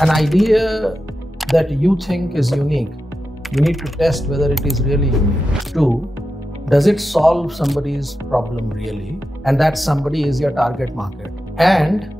an idea that you think is unique, you need to test whether it is really unique. Two, does it solve somebody's problem really? And that somebody is your target market. And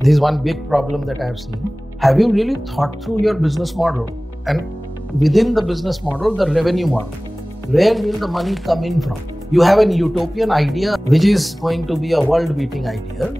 this is one big problem that I have seen. Have you really thought through your business model? And within the business model, the revenue model. Where will the money come in from? You have an utopian idea which is going to be a world beating idea.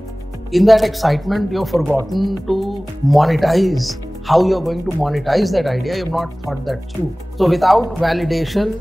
In that excitement, you've forgotten to monetize how you're going to monetize that idea. You've not thought that through. So, without validation,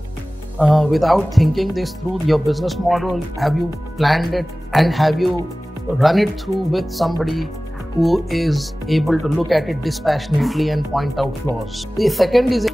uh, without thinking this through your business model, have you planned it and have you run it through with somebody who is able to look at it dispassionately and point out flaws? The second is